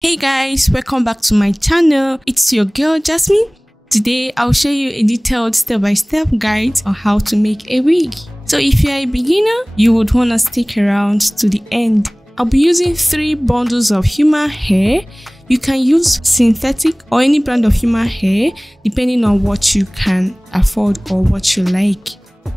Hey guys, welcome back to my channel. It's your girl Jasmine. Today I'll show you a detailed step-by-step -step guide on how to make a wig. So if you're a beginner, you would want to stick around to the end. I'll be using three bundles of human hair. You can use synthetic or any brand of human hair depending on what you can afford or what you like.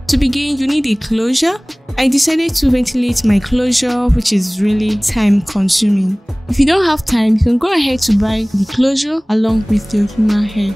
To begin, you need a closure. I decided to ventilate my closure which is really time consuming. If you don't have time, you can go ahead to buy the closure along with your human hair.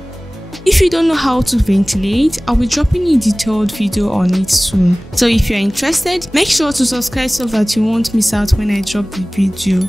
If you don't know how to ventilate, I'll be dropping a detailed video on it soon. So if you're interested, make sure to subscribe so that you won't miss out when I drop the video.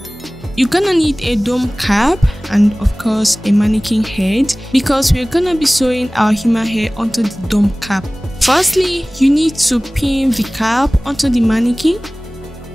You're gonna need a dome cap and of course a mannequin head because we're gonna be sewing our human hair onto the dome cap. Firstly, you need to pin the cap onto the mannequin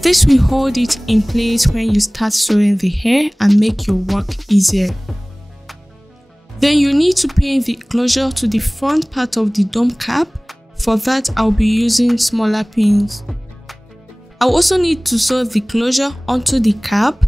this will hold it in place when you start sewing the hair and make your work easier. Then you need to pin the closure to the front part of the dome cap. For that, I'll be using smaller pins. I'll also need to sew the closure onto the cap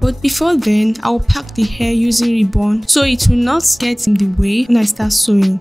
but before then, I'll pack the hair using ribbon so it will not get in the way when I start sewing.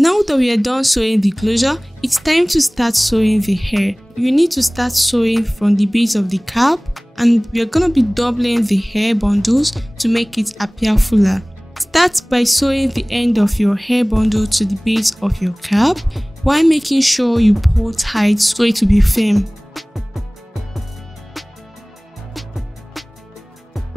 Now that we are done sewing the closure, it's time to start sewing the hair. You need to start sewing from the base of the cap and we are to be doubling the hair bundles to make it appear fuller. Start by sewing the end of your hair bundle to the base of your cap while making sure you pull tight so it will be firm.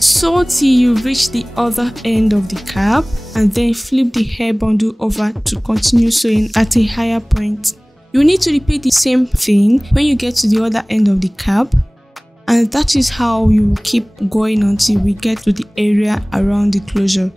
Sew till you reach the other end of the cap and then flip the hair bundle over to continue sewing at a higher point. You need to repeat the same thing when you get to the other end of the cap and that is how you keep going until we get to the area around the closure.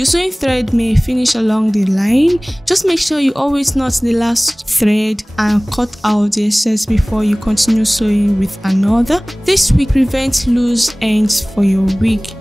Your sewing thread may finish along the line. Just make sure you always knot the last thread and cut out the excess before you continue sewing with another. This will prevent loose ends for your wig.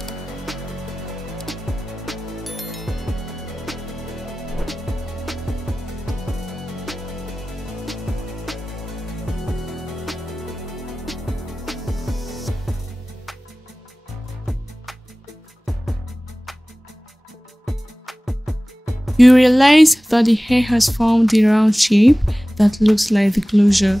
You realize that the hair has formed the round shape that looks like the closure.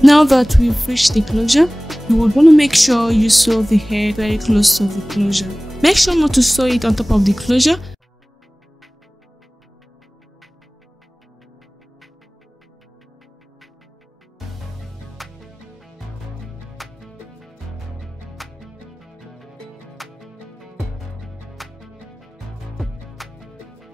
Now that we've reached the closure, you would want to make sure you sew the hair very close to the closure. Make sure not to sew it on top of the closure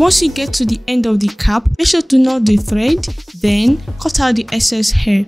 Once you get to the end of the cap, make sure to knot the thread, then cut out the excess hair.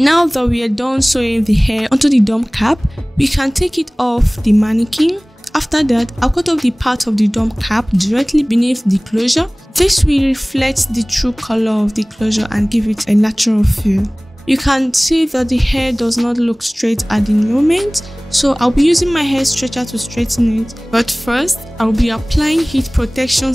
Now that we are done sewing the hair onto the dome cap, we can take it off the mannequin. After that, I'll cut off the part of the dome cap directly beneath the closure. This will reflect the true color of the closure and give it a natural feel. You can see that the hair does not look straight at the moment, so I'll be using my hair stretcher to straighten it. But first, I'll be applying heat protection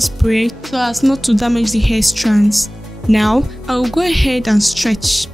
spray so as not to damage the hair strands. Now, I'll go ahead and stretch.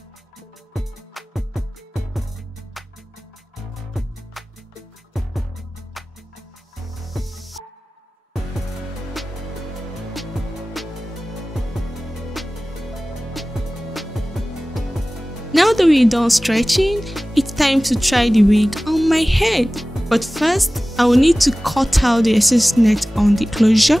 Now that we're done stretching, it's time to try the wig on my head. But first, I will need to cut out the excess net on the closure.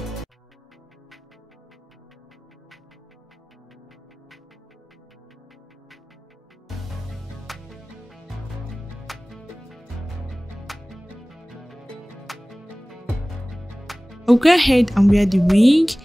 I'll go ahead and wear the wig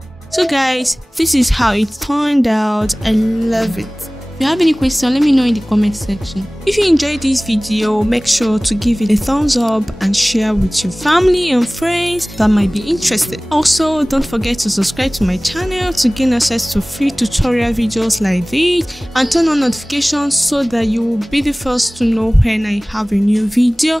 So guys, this is how it turned out. I love it. If you have any question, let me know in the comment section. If you enjoyed this video, make sure to give it a thumbs up and share with your family and friends that might be interested. Also, don't forget to subscribe to my channel to gain access to free tutorial videos like this and turn on notifications so that you will be the first to know when I have a new video.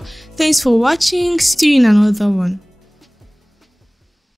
Thanks for watching. See you in another one.